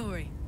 story.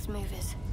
next move is.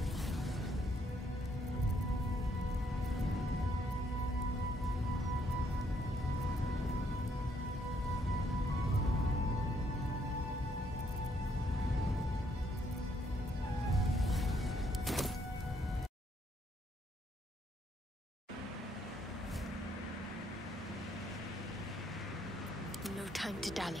time to dally.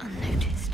Unnoticed.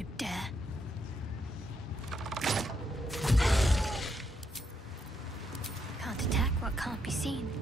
you dare. Can't attack what can't be seen.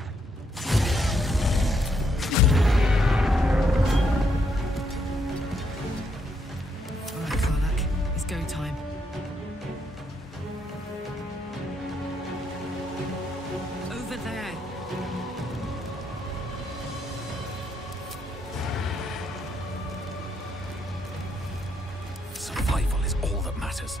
is all that matters.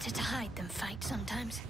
Better to hide than fight sometimes.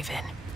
Give in.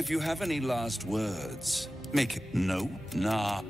If you have any last words, make it no, nah.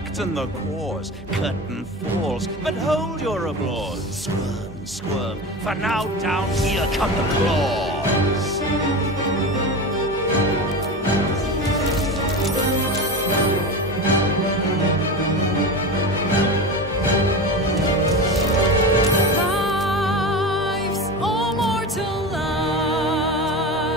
Effect in the cause. Curtain falls, but hold your applause. Squirm, squirm, for now down here come the claws.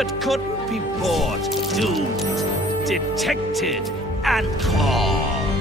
That couldn't be bought. Doomed, detected, and caught.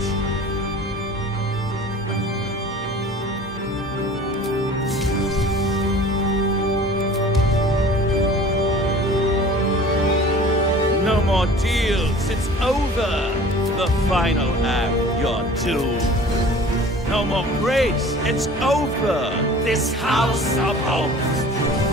No more deals, it's over. The final act, you're doomed. No more grace, it's over. This house of hope.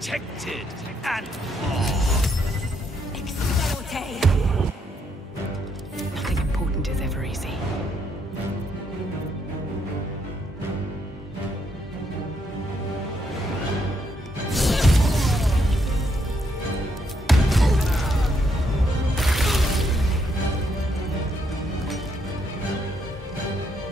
Detected and Nothing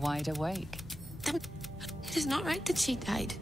wide awake. It is not right that she died.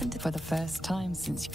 And, For the first time since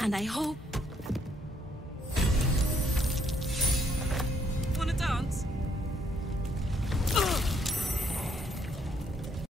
and I hope